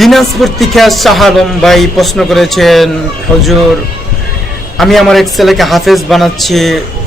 দিনাজপুর থেকে শাহ আলম ভাই প্রশ্ন করেছেন, হজুর, আমি আমার এক ছেলেকে হাফেজ বানাচ্ছি,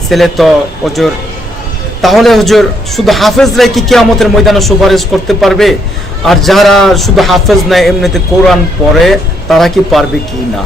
ছেলে তো হজুর, তাহলে হজুর, শুধু হাফেজরাই কি কিয়ামতের ময়দানে সুপারিশ করতে পারবে? আর যারা শুধু হাফেজ নাই, এমনিতে কোরআন পড়ে, তারা কি পারবে কি না?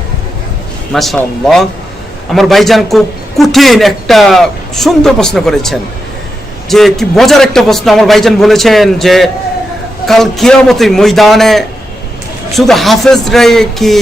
মাশাআল্লাহ। আমার ভাইজান খুব কঠিন একটা সুন্দর প্রশ্ন করেছেন। যে কি মজার একটা প্রশ্ন আমার ভাইজান বলেছেন যে, কাল কিয়ামতের ময়দানে শুধু হাফেজরাই কি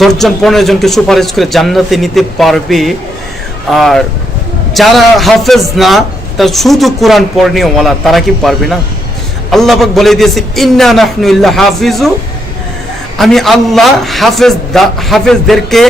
দশজন, পনেরো জনকে সুপারিশ করে জান্নাতে নিতে পারবে? আর যারা হাফেজ না, তার শুধু কোরআন পড়নিওয়ালা তারা কি পারবে না? আল্লাহবাক বলে দিয়েছে, ইন্না নাহনু ইল্লা হাফিজু। আমি আল্লাহ, হাফেজ হাফেজদেরকে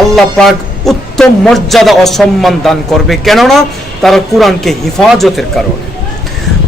আল্লাহ পাক উত্তম মর্যাদা অসম্মান দান করবে। কেননা তারা কোরআনকে হেফাজতের কারণে।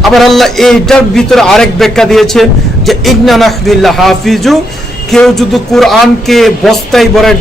আবার আল্লাহ এইটার ভিতরে আরেক ব্যাখ্যা দিয়েছে যে, ইন্না নাহদুল্লাহ হাফিজু কেউ যদি কোরআনকে বস্তায় ভরে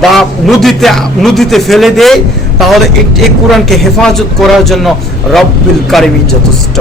বা নদীতে নদীতে ফেলে দেয়, তাহলে এই- কোরআনকে হেফাজত করার জন্য রব্বিল কারিমি যথেষ্ট।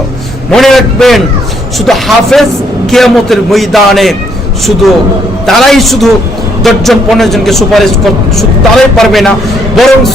মনে রাখবেন, শুধু হাফেজ কেয়ামতের ময়দানে শুধু তারাই শুধু দশজন, পনেরো জনকে সুপারিশ তারাই পারবে না বরং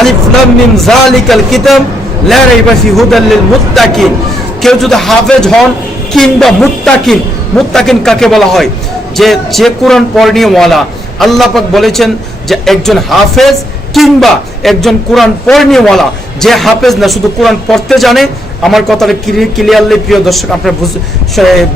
আলিফলাম জালিকাল কিতাব লা রাইবা ফি হুদাল লিল মুত্তাকিন। কেউ যদি হাফেজ হন কিংবা মুত্তাকিন মুত্তাকিন কাকে বলা হয়? যে যে কোরআন পড়নিওয়ালা আল্লাহ বলেছেন যে একজন হাফেজ কিংবা একজন কোরআন পড়নিওয়ালা যে হাফেজ না, শুধু কোরআন পড়তে জানে। আমার কথাটা ক্লিয়ারলি প্রিয় দর্শক, আপনারা বুঝ-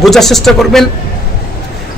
বোঝার চেষ্টা করবেন।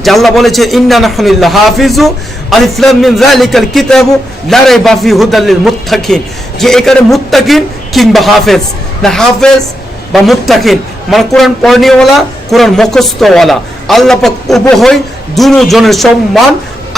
যে আল্লাহ বলেছে, ইন্না নাহনুল্লাহ হাফিজু, আলিফ লাম মিম যালিকাল কিতাবু, লা রাইবা ফি হুদাল লিল মুত্তাকিন। যে এখানে মুত্তাকিন কিংবা হাফেজ। না, হাফেজ বা মুত্তাকিন মানে কোরআন পড়নিওয়ালা, কোরআন মুখস্থওয়ালা। আল্লাহ পাক উভয় দুজনের সম্মান,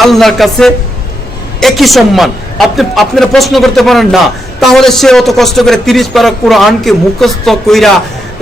আল্লাহর কাছে একই সম্মান। আপনি, আপনারা প্রশ্ন করতে পারেন, না। তাহলে সে অত কষ্ট করে তিরিশ পারা কোরআনকে মুখস্থ কইরা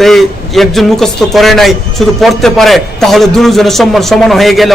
এই একজন মুখস্থ করে নাই, শুধু পড়তে পারে, তাহলে দুজনের সম্মান সমান হয়ে গেল।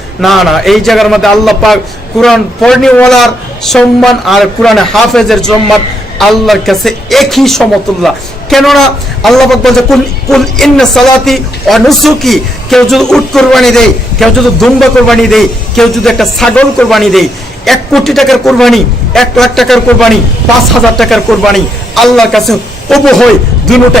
না না, এই জায়গার মধ্যে আল্লাহ পাক কোরআন পড়নিওয়ালার সম্মান আর কোরআনে হাফেজের সম্মান আল্লাহর কাছে একই সমতুল্য। কেননা আল্লাহ বলছে, কুল কুল ইন্না সালাতি ওয়া নুসুকি। কেউ যদি উট কোরবানি দেয়, কেউ যদি দুম্বা কোরবানি দেয়, কেউ যদি একটা ছাগল কোরবানি দেয়, এক কোটি টাকার কোরবানি, এক লাখ টাকার কোরবানি, পাঁচ হাজার টাকার কোরবানি, আল্লাহর কাছে উভয় দুটা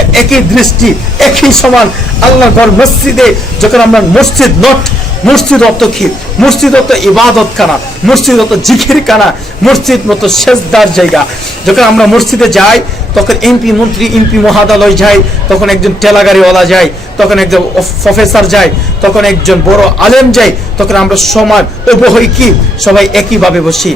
একই দৃষ্টি, একই সমান। আল্লাহ ঘর মসজিদে, যখন আমরা মসজিদ নট মসজিদ অত কি মসজিদ অত ইবাদত খানা মসজিদ অত জিখির কানা, মসজিদ মতো শেষদার জায়গা। যখন আমরা মসজিদে যাই, তখন এমপি মন্ত্রী, এমপি মহাদালয় যায়, তখন একজন টেলাগাড়িওয়ালা যায়, তখন একজন প্রফেসর যায়, তখন একজন বড় আলেম যায়, তখন আমরা সমান উভয় কি? সবাই একইভাবে বসি।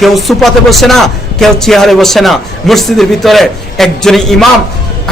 কেউ সুপাতে বসে না, কেউ চেয়ারে বসে না। মসজিদের ভিতরে একজনই ইমাম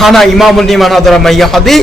হানা ইমামুল ইমান হাদি,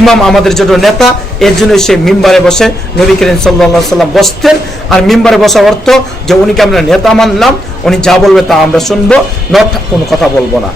ইমাম আমাদের জন্য নেতা, এর জন্য সে মিম্বারে বসে নবী করিম সাল্লাহ সাল্লাম বসতেন। আর মিম্বারে বসা অর্থ যে উনিকে আমরা নেতা মানলাম, উনি যা বলবে তা আমরা শুনব নট কোনো কথা বলব না।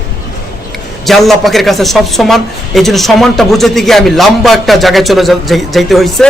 যে আল্লাহ পাকের কাছে সব সমান, এই জন্য সমানটা বুঝাতে গিয়ে আমি লম্বা একটা জায়গায় চলে যাইতে হয়েছে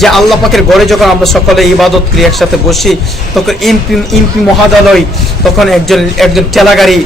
যে আল্লাহ পাকের গড়ে যখন আমরা সকলে ইবাদত করি, একসাথে বসি, তখন এমপি এমপি মহাদালয়, তখন একজন একজন টেলাগাড়ি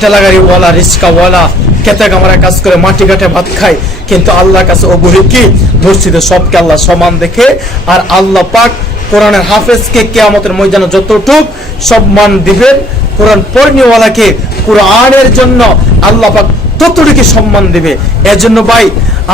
টেলাগাড়িওয়ালা রিক্সাওয়ালা খেতে কামারা কাজ করে মাটি ঘাটে ভাত খায়, কিন্তু আল্লাহর কাছে অবহি কি? ধর্ষিত সবকে আল্লাহ সমান দেখে, আর আল্লাহ পাক কোরআনের হাফেজকে কেয়ামতের ময়দানে যতটুক সম্মান দিবেন। কোরআন পড়নিওয়ালাকে কোরআনের জন্য আল্লাহ পাক ততটুকু সম্মান দেবে। এর জন্য ভাই,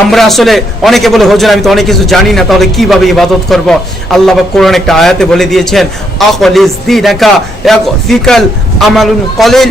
আমরা আসলে অনেকে বলে, হজুর, আমি তো অনেক কিছু জানি না, তাহলে কীভাবে ইবাদত করব? আল্লাহ পাক কোরআন একটা আয়াতে বলে দিয়েছেন আকলিস দিনাকা ফিকাল আমালুন কলিল।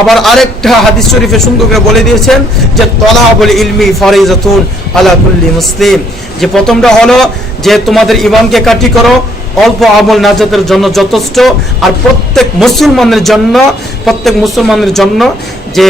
আবার আরেকটা হাদিস শরীফে সুন্দর করে বলে দিয়েছেন যে তলা বলে ইলমি ফরিজাতুন আলা মুসলিম। যে প্রথমটা হলো যে, তোমাদের ইমামকে কাটি করো, অল্প আমল নাজাতের জন্য যথেষ্ট। আর প্রত্যেক মুসলমানের জন্য, প্রত্যেক মুসলমানের জন্য যে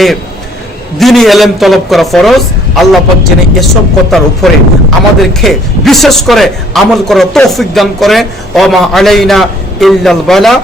দিনই এলেম তলব করা ফরজ। আল্লাহ পাক যেন এসব কথার উপরে আমাদেরকে বিশেষ করে আমল করার তৌফিক দান করে। ওমা আলাইনা ইল্লাল বালা।